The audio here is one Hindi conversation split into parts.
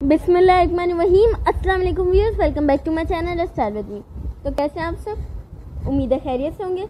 अस्सलाम वालेकुम viewers, welcome back to my channel star with me तो कैसे आप सब? उम्मीद है खैरियत से होंगे।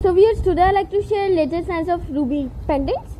तो viewers today I like to share latest science of ruby pendants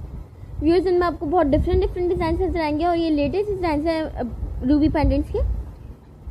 viewers, इनमें आपको बहुत डिफरेंट डिफरेंट डिज़ाइन नज़र आएँगे और ये लेटेस्ट डिज़ाइन है रूबी पेंडेंट्स के।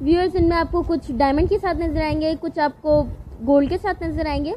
व्यूअर्स, इनमें आपको कुछ डायमंड के साथ नज़र आएँगे, कुछ आपको गोल्ड के साथ नज़र आएँगे।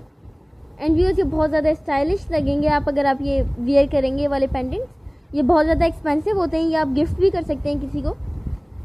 एंड व्यूअर्स, ये बहुत ज़्यादा स्टाइलिश लगेंगे। आप अगर आप ये वियर करेंगे वाले पेंडेंट्स ये बहुत ज़्यादा एक्सपेंसिव होते हैं, ये आप गिफ्ट भी कर सकते हैं किसी को।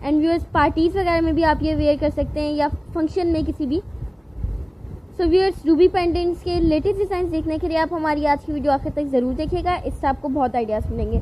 एंड व्यूअर्स पार्टीज़ वगैरह में भी आप ये वेयर कर सकते हैं या फ़ंक्शन में किसी भी। सो व्यूअर्स रूबी पेंडेंट्स के लेटेस्ट डिज़ाइन देखने के लिए आप हमारी आज की वीडियो आखिर तक ज़रूर देखिएगा, इससे आपको बहुत आइडियाज़ मिलेंगे।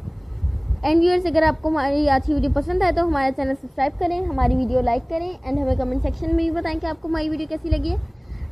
एंड व्यूअर्स अगर आपको हमारी आज की वीडियो पसंद आए तो हमारा चैनल सब्सक्राइब करें, हमारी वीडियो लाइक करें एंड हमें कमेंट सेक्शन में भी बताएँ कि आपको हमारी वीडियो कैसी लगी है।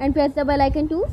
And press the bell icon too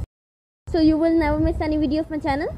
so you will never miss any video of my channel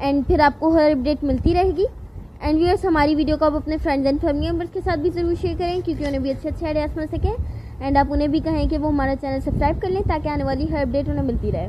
and फिर आपको हर अपडेट मिलती रहेगी। एंड व्यूअर्स हमारी वीडियो को आप अपने फ्रेंड्स एंड फैमिली मेंबर्स के साथ भी ज़रूर शेयर करें, क्योंकि उन्हें भी अच्छे अच्छे आइडियाज़ मिल सकें। एंड आप उन्हें भी कहें कि वो हमारा चैनल सब्सक्राइब कर लें, ताकि आने वाली हर अपडेट उन्हें मिलती रहे।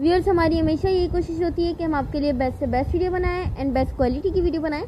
व्यूअर्स हमारी हमेशा यही कोशिश होती है कि हम आपके लिए बेस्ट से बेस्ट वीडियो बनाएँ एंड बेस्ट क्वालिटी की वीडियो बनाएँ।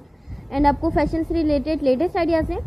एंड आपको फ़ैशन से रिलेटेड लेटेस्ट आइडियाज़ हैं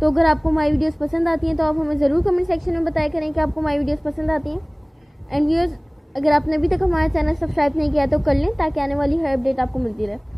तो अगर आपको हमारी वीडियोस पसंद आती हैं तो आप हमें ज़रूर कमेंट सेक्शन में बताया करें कि आपको हमारी वीडियोस पसंद आती हैं। एंड व्यूअर्स अगर आपने अभी तक हमारा चैनल सब्सक्राइब नहीं किया तो कर लें, ताकि आने वाली हर अपडेट आपको मिलती रहे।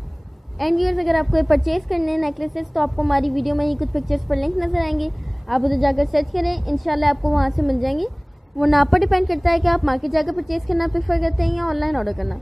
एंड व्यूअर्स अगर आपको परचेज करने हैं नेकलेसेस तो आपको हमारी वीडियो में ही कुछ पिक्चर्स पर लिंक नज़र आएँगे। आप उधर जाकर सर्च करें इनशाला आपको वहाँ से मिल जाएँगे। वो नाप पर डिपेंड करता है कि आप मार्केट जाकर परचेज करना प्रेफर करते हैं या ऑनलाइन ऑर्डर करना।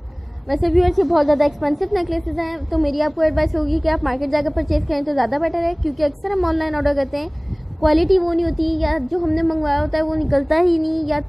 वैसे व्यूअर्स ये बहुत ज़्यादा एक्सपेंसिव नेकलेसेस हैं तो मेरी आपको एडवाइस होगी कि आप मार्केट जाकर परचेज करें तो ज़्यादा बेटर है, क्योंकि अक्सर हम ऑनलाइन ऑर्डर करते हैं। क्वालिटी वो नहीं होती या जो हमने मंगवाया होता है वो निकलता ही नहीं या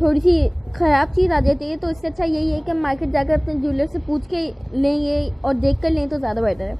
थोड़ी सी ख़राब चीज़ आ जाती है तो इससे अच्छा यही है कि हम मार्केट जाकर अपने ज्वेलर से पूछ के लें ये और देख कर लें तो ज़्यादा बेटर है।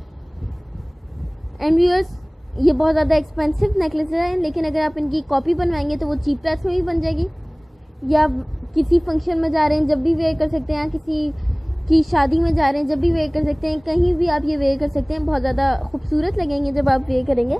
एंड व्यूअर्स ये बहुत ज़्यादा एक्सपेंसिव नेकलेस है, लेकिन अगर आप इनकी कॉपी बनवाएँगे तो वो चीप प्राइस में भी बन जाएगी। या किसी फ़ंक्शन में जा रहे हैं, जब भी वेयर कर सकते हैं किसी की शादी में जा रहे हैं, जब भी वेयर कर सकते हैं, कहीं भी आप ये वेयर कर सकते हैं, बहुत ज़्यादा खूबसूरत लगेंगे जब आप वेयर करेंगे।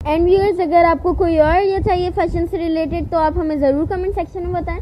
एंड व्यूअर्स अगर आपको कोई और ये चाहिए फ़ैशन से रिलेटेड तो आप हमें ज़रूर कमेंट सेक्शन में बताएँ।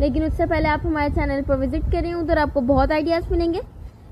लेकिन उससे पहले आप हमारे चैनल पर विज़िट करें, उधर आपको बहुत आइडियाज़ मिलेंगे।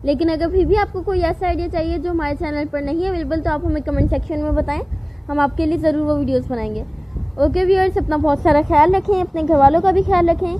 लेकिन अगर फिर भी आपको कोई ऐसा आइडिया चाहिए जो हमारे चैनल पर नहीं अवेलेबल तो आप हमें कमेंट सेक्शन में बताएँ। हम आपके लिए ज़रूर वो वीडियोज़ बनाएँगे। ओके व्यूअर्स अपना बहुत सारा ख्याल रखें, अपने घर वालों का भी ख्याल रखें।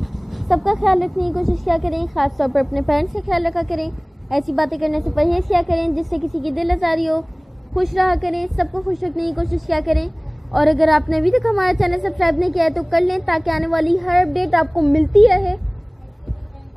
सबका ख्याल रखने की कोशिश क्या करें? ख़ासतौर पर अपने पेरेंट्स का ख्याल रखा करें। ऐसी बातें करने से परहेज क्या करें, जिससे किसी की दिल आजारी हो? खुश रहा करें, सबको खुश रखने की कोशिश क्या करें? और अगर आपने अभी तक हमारा चैनल सब्सक्राइब नहीं किया है तो कर लें, ताकि आने वाली हर अपडेट आपको मिलती रहे।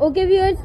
ओके व्यूअर्स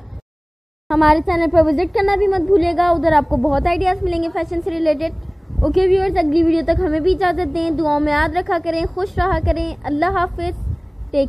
हमारे चैनल पर विज़िट करना भी मत भूलेगा उधर आपको बहुत आइडियाज़ मिलेंगे फ़ैशन से रिलेटेड ओके व्यूअर्स अगली वीडियो तक हमें भी इजाज़त दें, दुआओं में याद रखा करें, खुश रहा करें, अल्लाह हाफिज़ टेक